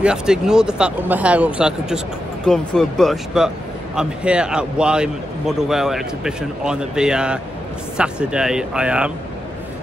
You have to ignore the fact that my hair looks like I've just gone through a bush, but I'm here at Warley Model Railway Exhibition on the uh, Saturday I am.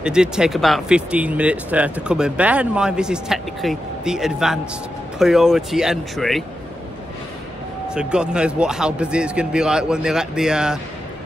It did take about 15 minutes to, to come in. Bear in mind this is technically the advanced priority entry. So God knows what how busy it's going to be like when they let the uh,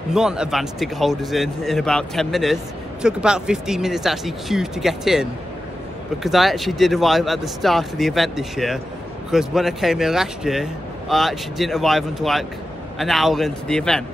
non-advanced ticket holders in in about 10 minutes. It took about 15 minutes to actually queue to get in because I actually did arrive at the start of the event this year because when I came here last year I actually didn't arrive until like an hour into the event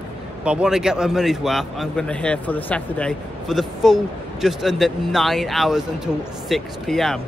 but I want to get my money's worth I'm going to here for the Saturday for the full just under nine hours until 6 p.m.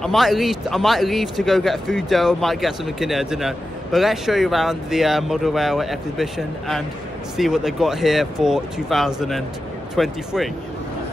I might leave. I might leave to go get food though. I Might get something in there. I don't know. But let's show you around the uh, model railway exhibition and see what they got here for 2023.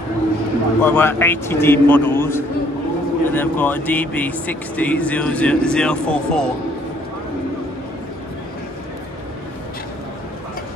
Well, we're ATD models, and they've got a DB6000044.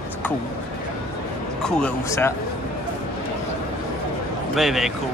It's cool. Cool little set. Very, very cool.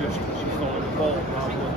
Just she thought the ball rather than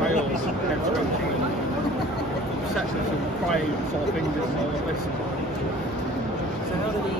rails, head scratching and sets us some crying four fingers and all this. So how do the,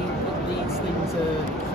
these things uh,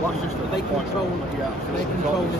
Well, just they control Yeah, they're controlling the,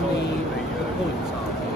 the points, are they?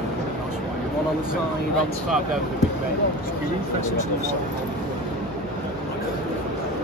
One on the side. Around the side there with the big bend.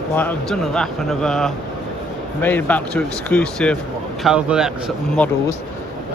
Right, I've done a lap and I've uh, made it back to exclusive Caravelle X models,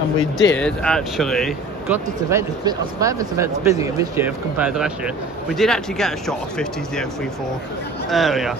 and we did actually. God, this event is bit. I swear this event's busier this year compared to last year. We did actually get a shot of 50034 area.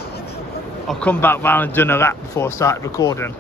I've come back round and done a lap before I started recording.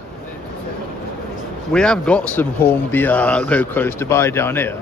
We have got some Hornby uh, locos to buy down here.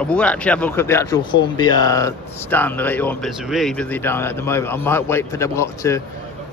We'll actually have a look at the actual Hornby uh, stand later on, but it's really busy down at the moment. I might wait for them lot to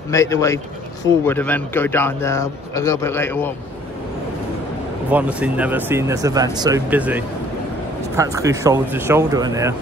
make their way forward and then go down there a little bit later on. I've honestly never seen this event so busy. It's practically shoulder to shoulder in here.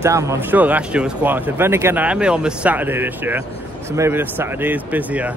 Damn, I'm sure last year was quieter. Then again, I am here on the Saturday this year, so maybe the Saturday is busier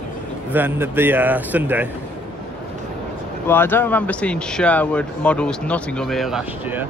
than the uh, Sunday. Well, I don't remember seeing Sherwood models Nottingham here last year.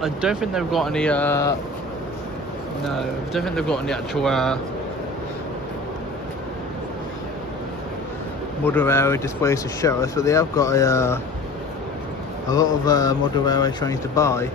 I don't think they've got any, uh, no, I don't think they've got any actual, uh, model railway displays to show us, but they have got a, uh, a lot of uh, model railway trains to buy.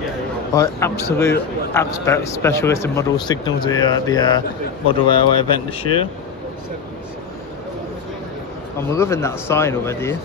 Yeah. Absolute aspect specialist in model signals here at the uh, model railway event this year. I'm loving that sign already.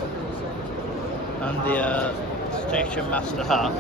And the uh, station master hat.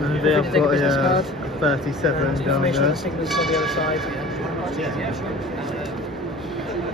And they have got a, uh, a 37 down there. the signals on the other side.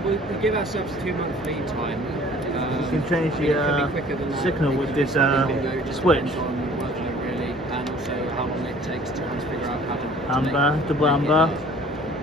We, we give ourselves two month lead time. Um, You can change the uh, be quicker than that. signal with this uh, something bingo, just switch. depends on the workload really, and also how long it takes to kind figure out how to. to Amber, double amber.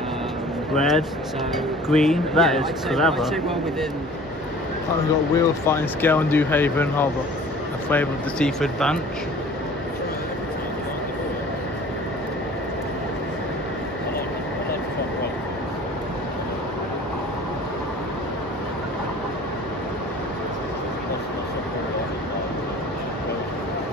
Um, Red, so green, that yeah, is I'd say, clever. I'd say well within I've got wheel fighting scale and New Haven of a flavour of the seafood Banch.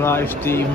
Live stream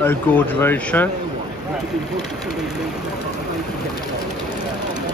a Gorge Road show.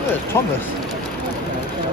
Oh, Thomas.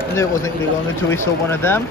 I knew it wasn't going to be long until we saw one of them.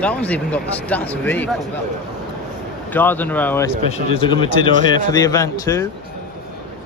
That one's even got the stats really cool. Garden Railway specialties are going to be here for the event too. Damn, these are massive. collarbone,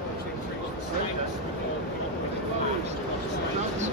and then if she does have another cardiac, it shocks her back round. and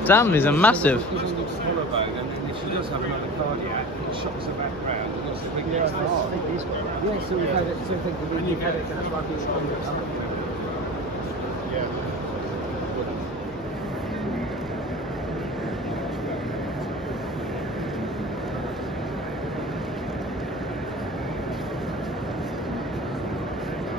it's the thing gets Yeah, so we've had it, so I think we've had it kind of like it's on the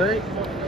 Five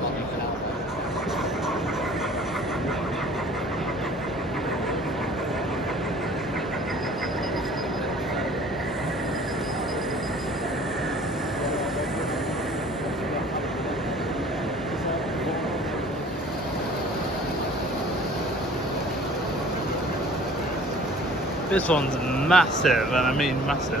This one's massive, and I mean massive.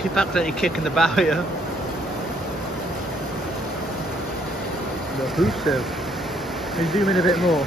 Keep accidentally kicking the barrier. Elusive. Can you zoom in a bit more?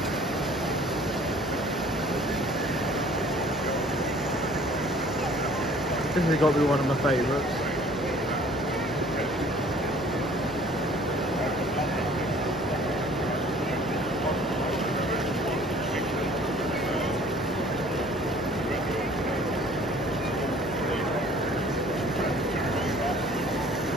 This has got to be one of my favourites.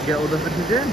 To get all the footage in.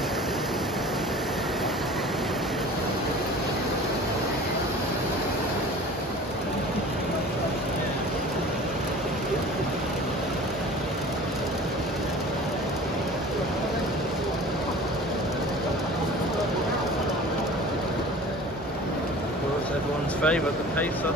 What's everyone's favourite, the Pacer?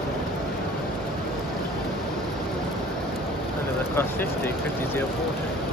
And they're class 50, 50 040.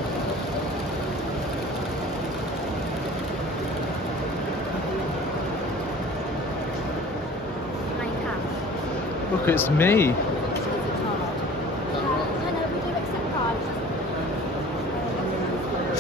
Look, it's me.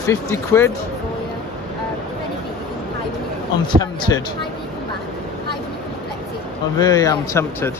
Fifty quid. I'm tempted. I really am tempted.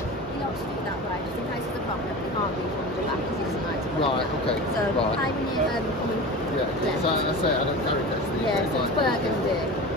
Right, okay. So, right. I when you um, come and Yeah, because I, I say I don't carry cash these yeah, days. so it's like- burgundy.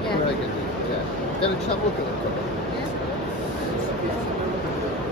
Yeah. Burgundy, yeah. Get a just have a look at them. couple.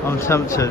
I'm tempted.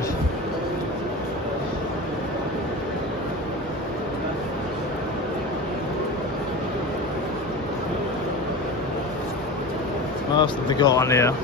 What else have they got on here?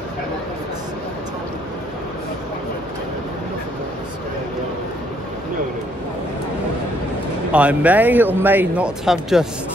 I may or may not have just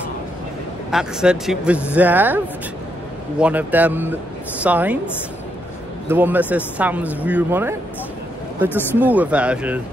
accidentally reserved one of them signs. The one that says Sam's Room on it. There's a smaller version.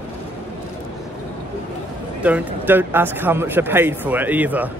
Don't don't ask how much I paid for it either.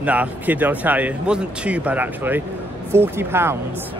Nah, kid, I'll tell you. It wasn't too bad actually. Forty pounds.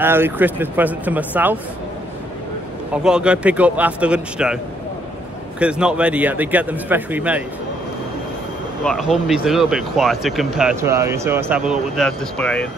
Early Christmas present to myself. I've got to go pick up after lunch though. Because it's not ready yet. They get them specially made. Right, Hornby's a little bit quieter compared to earlier, so let's have a look what they're displaying.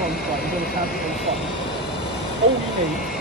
To control the plane, whether it's have it on phone, all you need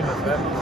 Nice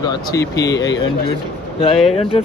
we've got a TP 800. The 800?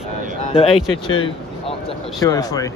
The 802. Art Deco 203.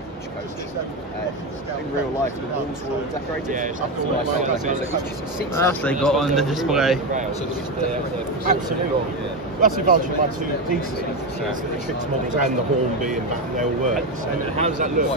style coach. Uh, in real life, the walls were all decorated. Yeah, it's nice Art Deco. Seats What else they got on the display? So the, the, Absolutely. That's the advantage of my two DCs, is the Trix models and the Hornby and back, they all work. And how does that look?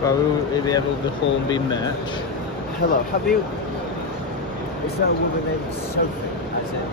Well, we'll be able to Hornby merch. Hello, have you? Is that a woman named Sophie? That's it.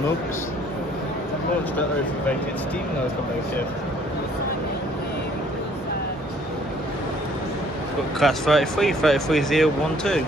Mugs. Much better if you make it steam though for make it. Got class 33, 33012.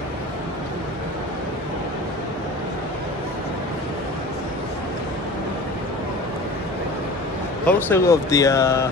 Also love the uh,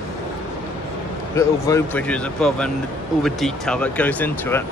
little road bridges above and all the detail that goes into it.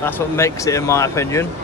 That's what makes it in my opinion.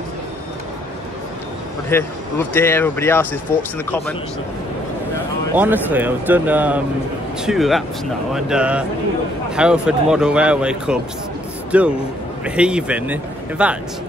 But here, I'd love to hear everybody else's thoughts in the comments. Honestly, I've done um, two laps now, and uh, Hereford Model Railway Club's still heaving. In fact,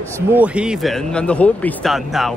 it's more heaving than the Hornby stand now.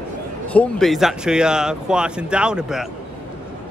Hornby's actually uh, quieting down a bit.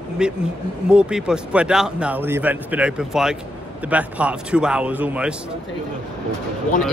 M- more people spread out now. The event's been open for like the best part of two hours almost. One KO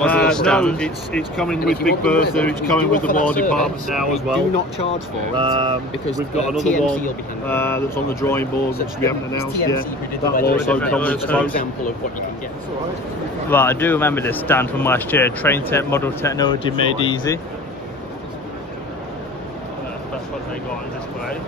uh, no, it's it's coming with Big Bertha. It's coming with the War Department now as well. Do not charge for it um, because we've got another TMC one uh, that's on the drawing board, which we haven't announced yet. That will also come with an example of what you can get. Right, I do remember this stand from last year. Train Tech Model Technology Made Easy. Uh, that's what they got on display.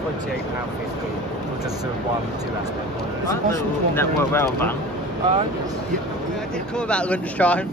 £28.50 just a one-two aspect of. It's possible to network rail van. Uh, yeah, I did call about lunchtime.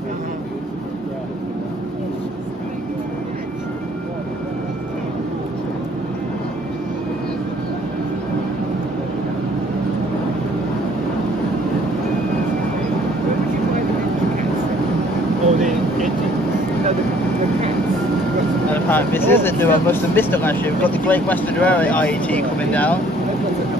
Oh, this isn't new, I must have missed it last year. We've got the Great Western Railway IET coming down.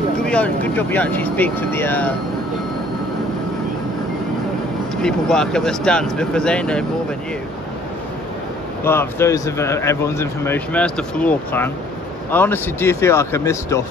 Good, good job you actually speak to the uh, people working at the stands because they know more than you. Well, those of uh, everyone's information, there's the floor plan. I honestly do feel like I missed stuff.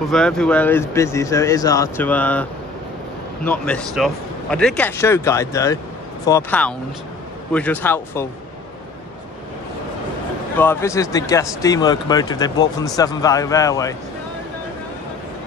Although everywhere is busy, so it is hard to uh, not miss stuff. I did get a show guide though, for a pound, which was helpful. But this is the guest steam locomotive they bought from the Severn Valley Railway.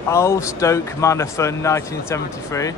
Erlestoke Manor Fund 1973.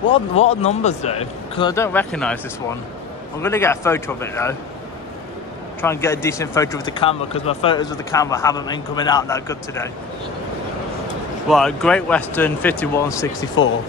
What, what are numbers though? Because I don't recognise this one. I'm going to get a photo of it though. Try and get a decent photo with the camera because my photos with the camera haven't been coming out that good today. Right, Great Western 5164.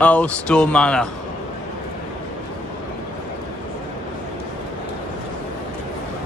Erlestoke Manor.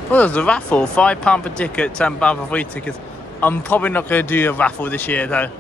Well, there's a raffle, £5 per ticket, £10 for free tickets. I'm probably not going to do a raffle this year though.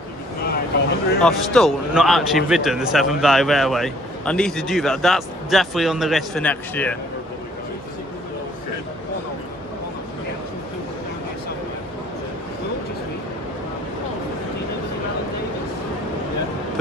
I've still not actually ridden the Severn Valley Railway. I need to do that. That's definitely on the list for next year.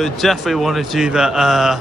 But definitely want to do that uh,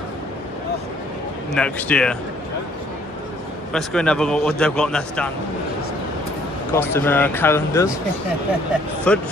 next year. Let's go and have a look what they've got in their stand. Customer calendars, fudge,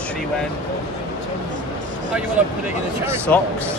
socks,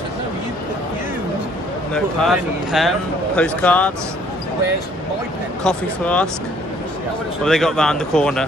notepad, pen, postcards, Where's my pen? coffee flask. What they got round the corner?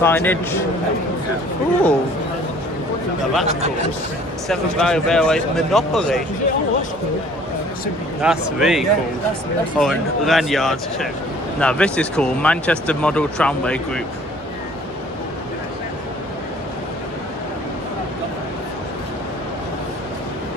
Signage. Ooh. Now that's cool. Severn Valley Railway Monopoly. That's really cool. Oh, and lanyards. Now this is cool. Manchester Model Tramway Group.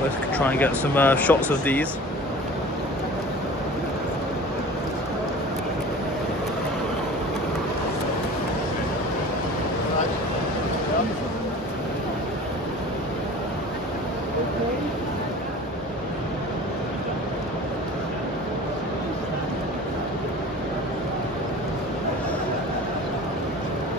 Let's try and get some uh, shots of these.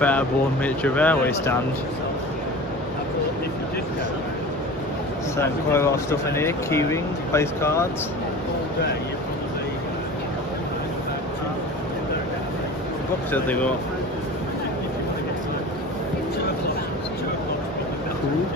Fairbourne Miniature Railway stand. So quite a lot of stuff in here, key rings, postcards. What have they got? Cool.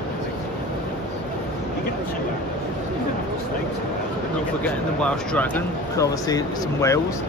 Not forgetting the Welsh Dragon, because obviously it's in Wales.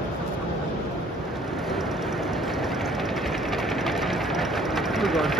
We've got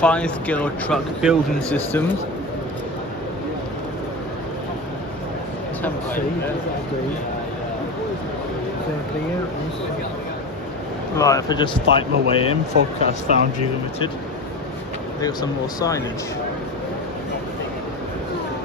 5 scale truck building systems. Right, if I just fight my way in, Forecast Foundry Limited. They got some more signage.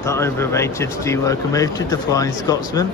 That overrated steam locomotive, the Flying Scotsman.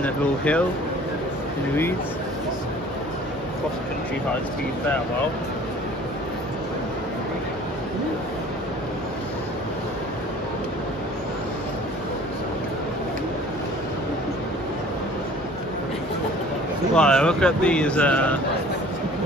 Neville Hill, Louise country high speed farewell. Right, look at these uh,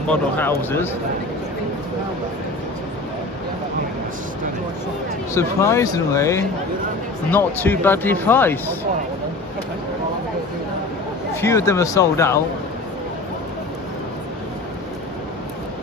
model houses. Surprisingly, not too badly priced. Few of them are sold out.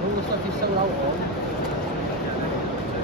All the stuff you sell out on,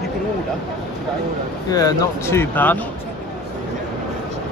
You can order. Yeah, not too bad.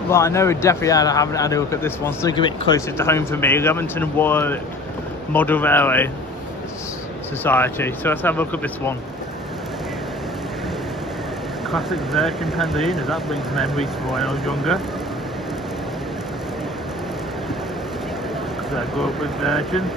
Well, I know we definitely had, haven't had a look at this one, so it's a bit closer to home for me. Leamington Warwick Model Railway Society. So let's have a look at this one. Classic Virgin Pendulino, that brings memories from when I was younger. Could I go up with Virgin?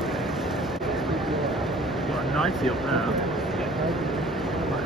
Got a nicely up there.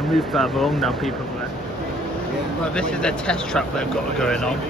Can move further along now, people. There. Well, this is a test track they've got going on.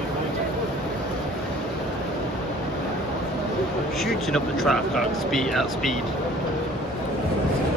Shooting up the track at speed. At speed.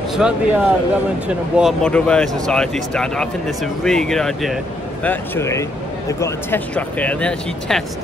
So at the uh, Leamington and War Model Railway Society stand, I think this is a really good idea. Actually, they've got a test track here, and they actually test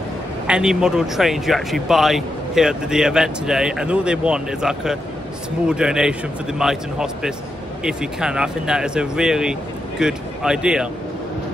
any model trains you actually buy here at the, the event today. And all they want is like a small donation for the Myton Hospice if you can. I think that is a really good idea.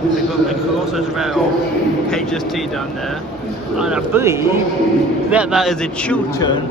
We've got the Colas Rail HST down there, and I believe that that is a Chiltern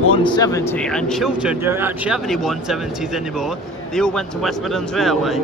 170, and Chiltern don't actually have any 170s anymore. They all went to West Midlands Railway.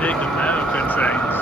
Big American trains.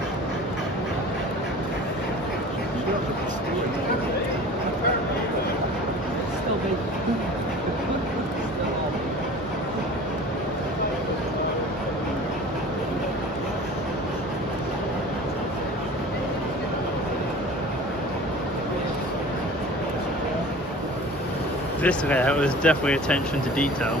This rail was definitely attention to detail.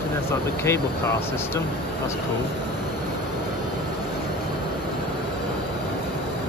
And that's like the cable car system. That's cool.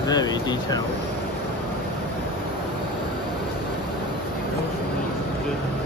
Very detailed.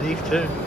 Leaf too.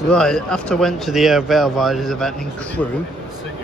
Right, after I went to the uh, Rail Riders event in Crewe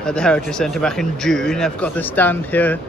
at the Heritage Centre back in June, I've got the stand here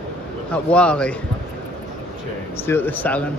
at Warley. Still at the salon.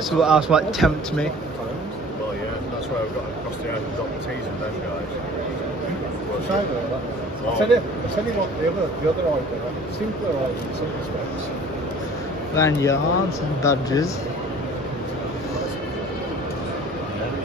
See what else might tempt me. Well, yeah, that's why I've got across the end and got the teas and them guys. I'll tell you, I'll tell you what the other, the other item, simpler item in some respects. Lanyards and badges.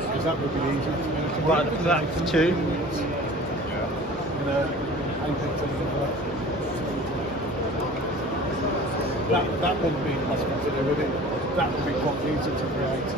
Because that would be easy. Right, that too. That, that wouldn't be impossible to do, would it? That would be quite easy to create.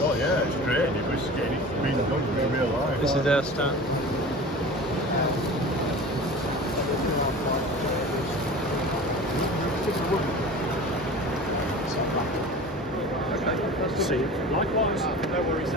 Oh yeah, it's great. You're just getting it being done in real life. This is their stand. See. Likewise, no worries. I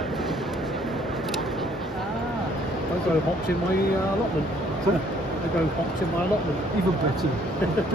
go hopped in my uh, allotment. I go hopped in my allotment. Even better.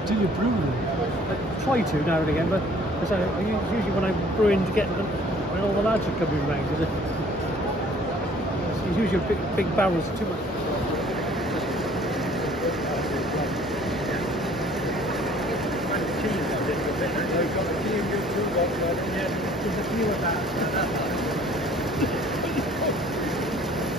Do you brew them? I try to now and again, but as I, I u- usually when I'm brewing to get them, when all the lads are coming round, because it's usually big, big barrels, too much.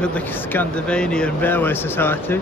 Look like a Scandinavian Railway Society.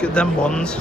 Look at them ones.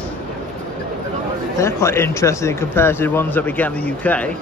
They're quite interesting compared to the ones that we get in the UK.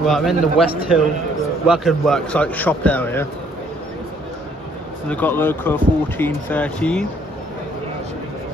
Right, I'm in the West Hill Wagon Works like shop area. So they've got local 1413.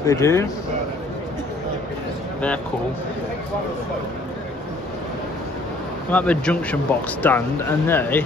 They do. They're cool. I'm at the junction box stand and they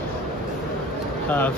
have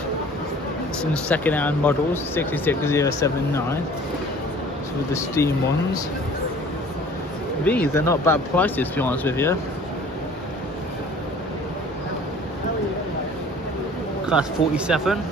some second-hand models 66079 so with the steam ones these they're not bad prices to be honest with you class 47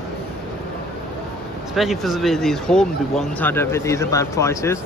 especially for some of these Hornby ones I don't think these are bad prices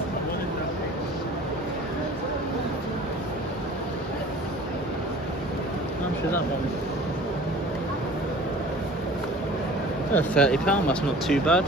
how much is that one? Oh, £30, that's not too bad.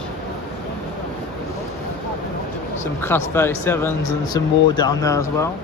Some class 37s and some more down there as well.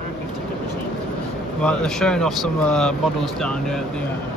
Right, they're showing off some uh, models down there at the uh,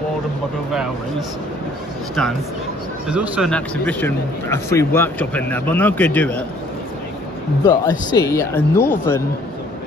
Walden Model Railways stand. There's also an exhibition, a free workshop in there, but I'm not going to do it. But I see a Northern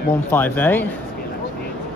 158,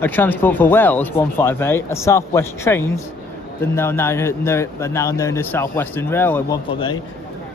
a Transport for Wales 158, a Southwest Trains they're now, now, they're now known as Southwestern Railway 158.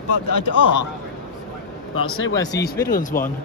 But uh, ah, but I'll say where's the East Midlands one?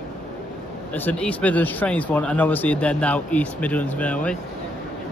It's an East Midlands Trains one, and obviously they're now East Midlands Railway,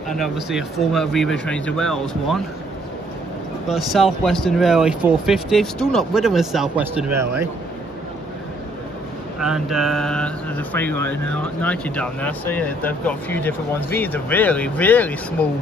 and obviously a former Arriva Trains of Wales one. But Southwestern Railway 450, still not with them as Southwestern Railway. And uh, there's a Freightliner 90 down there, so yeah, they've got a few different ones. These are really, really small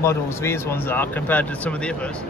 models these ones are compared to some of the others.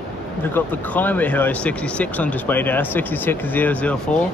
We've got the Climate Hero 66 on display there, 66004.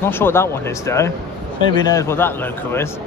Not sure what that one is though. Maybe knows what that logo is,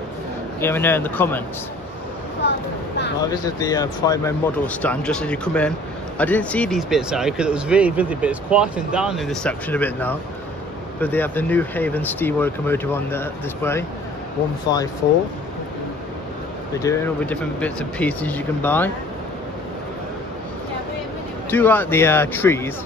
let me know in the comments. Well, this is the uh, Primo model stand just as you come in. I didn't see these bits out because it was really busy, but it's quieting down in this section a bit now. But they have the New Haven steam locomotive on the display, 154. They're doing all the different bits and pieces you can buy. Do like the uh, trees.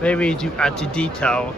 Maybe do add to detail.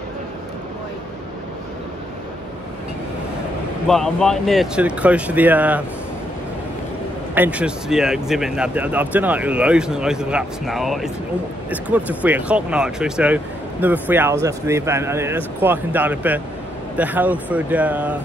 Right, I'm right near to the close to the uh, entrance to the uh, exhibit. And I've, I've done like loads and loads of laps now. It's it's come up to three o'clock now actually, so another three hours after the event, and it's quieting down a bit. The Hereford. Uh,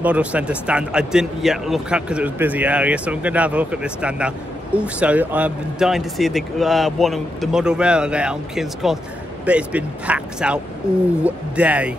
model centre stand I didn't yet look at because it was busy area so I'm going to have a look at this stand now also I've been dying to see the uh, one of the model railway on King's Cross but it's been packed out all day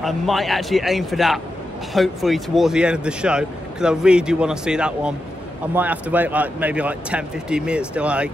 I might actually aim for that hopefully towards the end of the show because I really do want to see that one I might have to wait like maybe like 10-15 minutes to like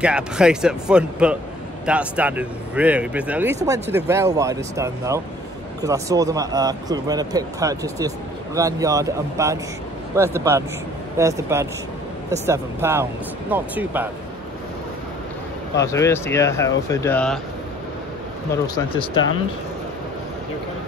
get a place up front but that stand is really busy at least I went to the rail rider stand though because I saw them at uh, Crewe when I picked purchased this lanyard and badge. Where's the badge? There's the badge for seven pounds. Not too bad. Oh, so here's the uh, Hereford uh, Model Centre stand. You okay?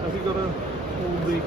Have you got a all the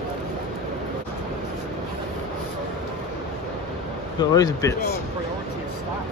Got loads of bits. oh, priority of staff?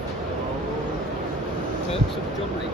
Perks of the job, mate.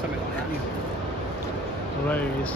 Something like that. Loads.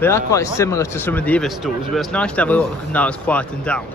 They are quite similar to some of the other stores, but it's nice to have a look because now it's quieting down.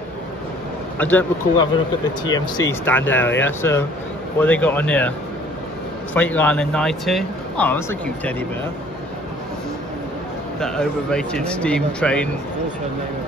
I don't recall having a look at the TMC stand area, so what they got on here? Freightliner 90. Oh, that's a cute teddy bear. That overrated steam train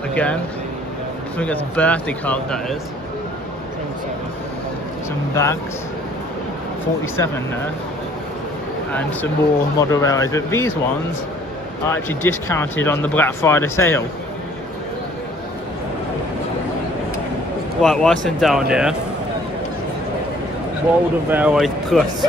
again. I think that's a birthday card that is. Some bags. 47 there. And some more model railways. But these ones are actually discounted on the Black Friday sale. Right, whilst I'm down here, Walden Railways Plus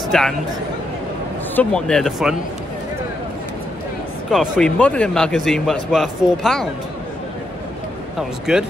stand, somewhat near the front. Got a free modelling magazine that's worth £4. That was good.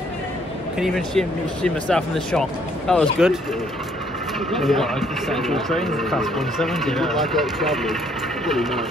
Can even see, see myself in the shop. That was good. We've like the central train, class 170 there. Like out travelling. Really nice.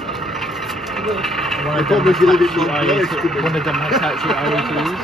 One of them has if you live in tattoo I North used to- Wales, one of them has tattoo I used to use.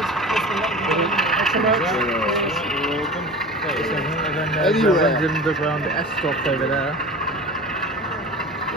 and then there's the Anywhere. Underground S stop over there.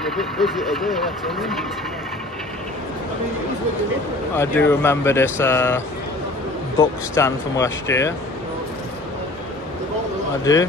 A bit busy today, that's all. I do remember this uh, book stand from last year. I do.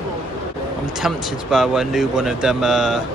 I'm tempted buy one new one of them uh,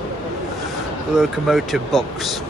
locomotive books.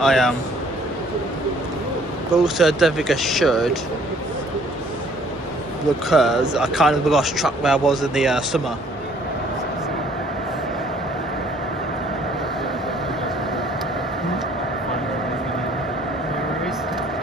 I am. But also, I don't think I should. Because I kind of lost track where I was in the uh, summer.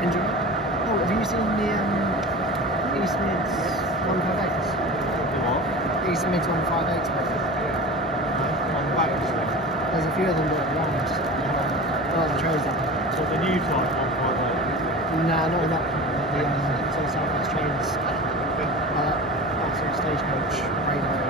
Enjoy. Oh, have you seen the um, East Mids 158s? The East Mids 158s, There's a few of them going around. A lot of trains down there. So the new type on Friday. Nah, not that one. but The um, sort of Southwest trains. Uh, that sort of stagecoach railway.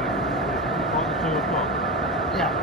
On the two o'clock. Yeah.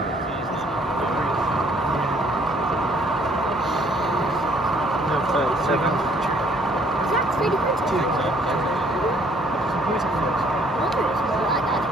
No, 37. That's really pretty. Oh, it's more like that.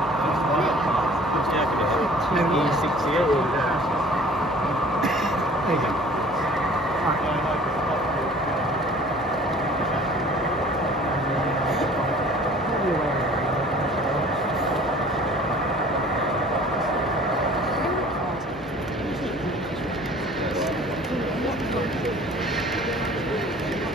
There you go.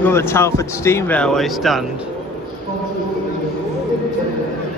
Got the Telford Steam Railway stand.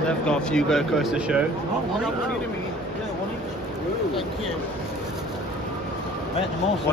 They've got a few go coaster show. One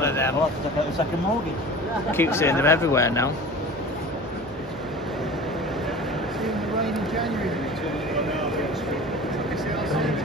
of them. I'll have to take out a second mortgage. Keep seeing them everywhere now.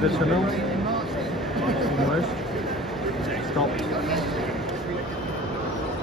This for now? Stopped.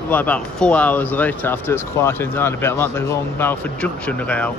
Well, about four hours later, after it's quieting down a bit, I'm at the Long Balfour Junction rail.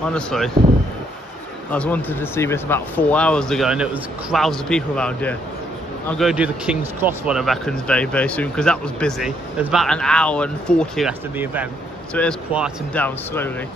Honestly, I was wanting to see this about four hours ago, and it was crowds of people around here. I'm going to do the King's Cross one, I reckon, very, very soon, because that was busy. There's about an hour and 40 left of the event, so it is quieting down slowly.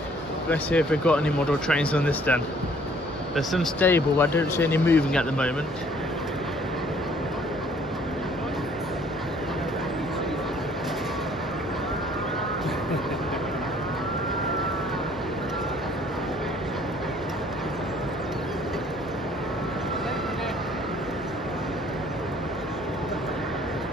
Let's see if we've got any model trains on this then. There's some stable, I don't see any moving at the moment.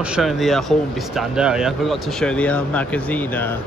Was showing the uh, Hornby stand earlier, I forgot to show the uh, magazine uh,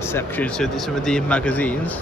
section. So the- some of the magazines.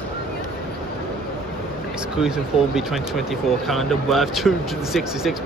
Exclusive Hornby 2024 calendar worth £266.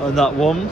On that one.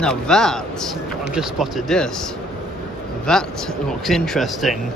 Now that, I've just spotted this. That looks interesting.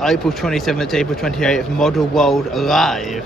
April 27th to April 28th, Model World Live.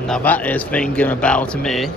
Now that is thinking about to me.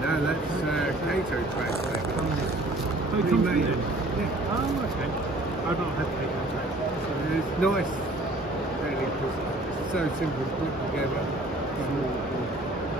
No, that's uh, Kato track. That comes Oh, remade. confusing. Yeah. Oh, okay. I've not had to take that. So it's nice, really, because it's so simple to put together. Small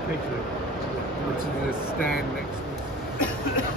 picture, which is a stand next to it.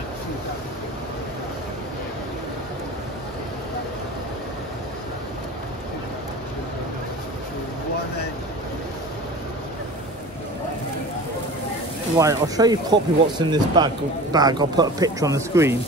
Right, I'll show you properly what's in this bag. Bag. I'll put a picture on the screen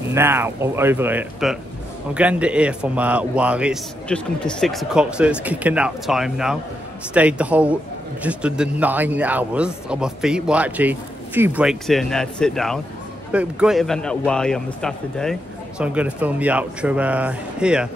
now. I'll overlay it, but I'm getting it here from uh, it's just come to six o'clock, so it's kicking out time now. Stayed the whole just under nine hours on my feet. Well, actually, a few breaks here and there to sit down. But great event at Y on the Saturday. So I'm going to film the outro uh, here.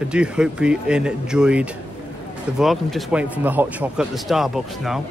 I do hope you enjoyed the vlog. I'm just waiting for my hot chocolate at the Starbucks now.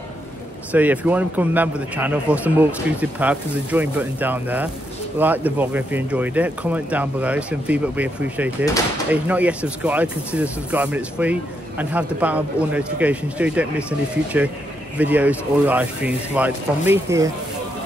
So yeah, if you want to become a member of the channel for some more exclusive perks, there's a join button down there. Like the vlog if you enjoyed it. Comment down below, some feedback would be appreciated. If you're not yet subscribed, consider subscribing, it's free. And have the bell of all notifications so you don't miss any future videos or live streams. Right, from me here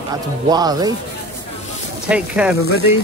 at Warley. Take care everybody.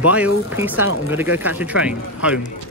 Bye all, peace out. I'm gonna go catch a train home.